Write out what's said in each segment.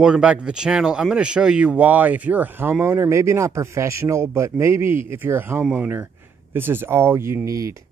Welcome back to the channel. I'm going to show you why if you're a homeowner, maybe not professional, but maybe if you're a homeowner, this is all you need.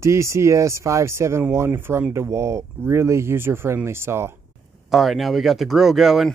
DCS 571 from DeWalt. Really user-friendly saw. All right, now we got the grill going.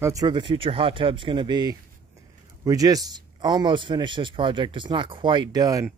That's where the future hot tub's going to be. We just almost finished this project. It's not quite done.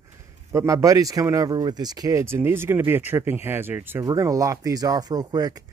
But my buddy's coming over with his kids, and these are going to be a tripping hazard. So we're going to lock these off real quick.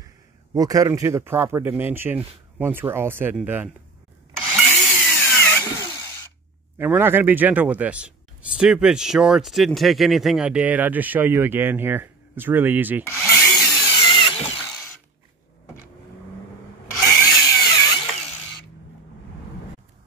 We'll cut them to the proper dimension once we're all said and done. And we're not going to be gentle with this. Stupid shorts. Didn't take anything I did. I'll just show you again here. It's really easy.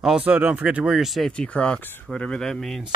Also, don't forget to wear your safety crocs, whatever that means.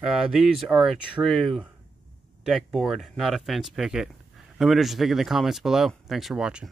Uh, these are a true deck board, not a fence picket. Let me know what you think in the comments below. Thanks for watching.